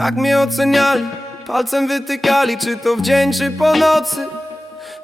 Tak mnie oceniali, palcem wytykali Czy to w dzień, czy po nocy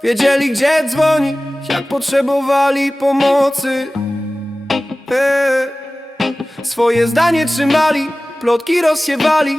Wiedzieli gdzie dzwoni, jak potrzebowali pomocy eee. Swoje zdanie trzymali, plotki rozsiewali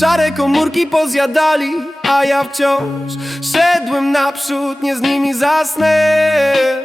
Szare komórki pozjadali, a ja wciąż Szedłem naprzód, nie z nimi zasnę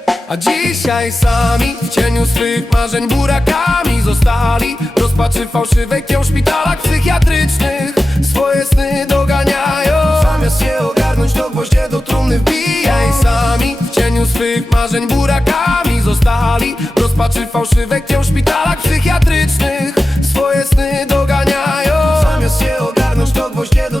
a dzisiaj sami w cieniu swych marzeń burakami zostali. Rozpaczy fałszywej tkwią w szpitalach psychiatrycznych. Swoje sny doganiają. Zamiast się ogarnąć to gwoździe do trumny wbijaj. Sami w cieniu swych marzeń burakami zostali. Rozpaczy fałszywej tkwią w szpitalach psychiatrycznych. Swoje sny doganiają. Zamiast się ogarnąć to gwoździe do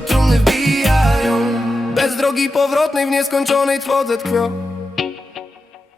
trumny wbijają. Bez drogi powrotnej w nieskończonej twodze tkwią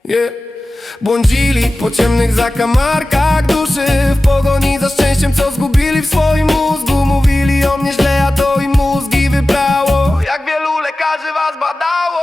Yeah. Błądzili po ciemnych zakamarkach duszy W pogoni za szczęściem, co zgubili w swoim mózgu. Mówili o mnie źle, a to im mózgi wybrało. Jak wielu lekarzy was badało.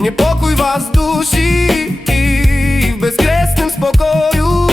Niepokój was dusi i w bezkresnym spokoju.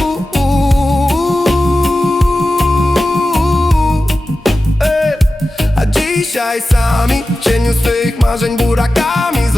A dzisiaj sami w cieniu swych marzeń burakami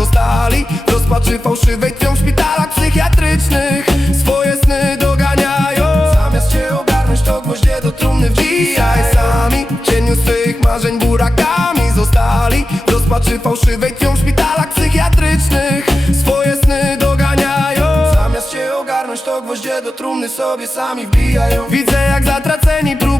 rozpaczy fałszywej tkwią w szpitalach psychiatrycznych. Swoje sny doganiają. Zamiast się ogarnąć to gwoździe do trumny wbijaj Sami w cieniu swych marzeń burakami zostali. Rozpaczy fałszywej tkwią w szpitalach psychiatrycznych. Swoje sny doganiają. Zamiast się ogarnąć to gwoździe do trumny sobie sami wbijają. Widzę jak zatraceni próbują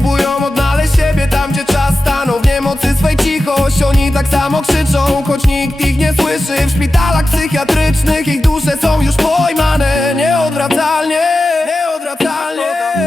tak samo krzyczą Choć nikt ich nie słyszy. W szpitalach psychiatrycznych ich dusze są już pojmane. Nieodwracalnie Nieodwracalnie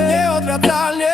Nieodwracalnie.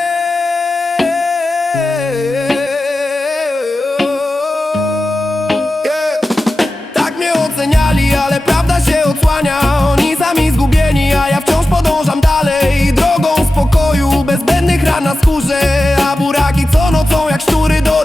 Tak mnie oceniali, ale prawda się odsłania. Oni sami zgubieni, a ja wciąż podążam dalej. Drogą spokoju, bez zbędnych ran na skórze. A buraki co nocą jak szczury Za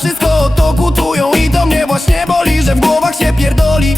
wszystko to kutują i to mnie właśnie boli Że w głowach się pierdoli